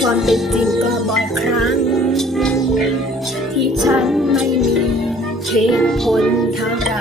ความเป็นจริงก็บ่อยครั้ง ที่ฉันไม่มีเหตุผลเท่าไร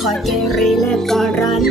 คอยเกเรและก็รัน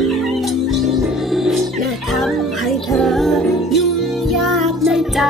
และทำให้เธอยุ่งยากในใจ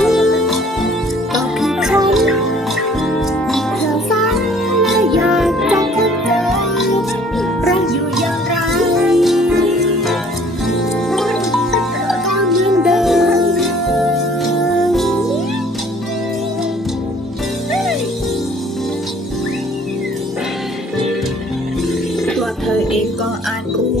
ธอเองก็อาจรู้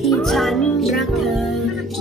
ที่ฉันรักเธอ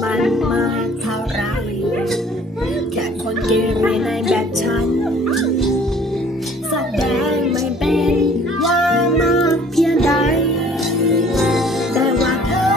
มันมากเท่าไร แค่คนเกเรในแบบฉัน แสดงไม่เป็นว่ามากเพียงใด แต่ว่าเธอ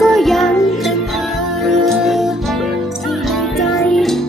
ก็ยังเป็นเธอ ที่ในใจ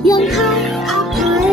ยังให้อภัย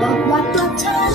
บอกว่าตัวฉัน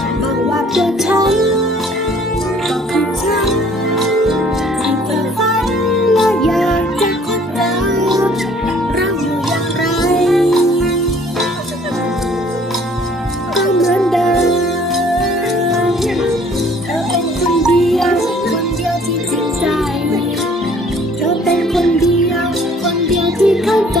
ใจ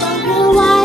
บอกเธอว่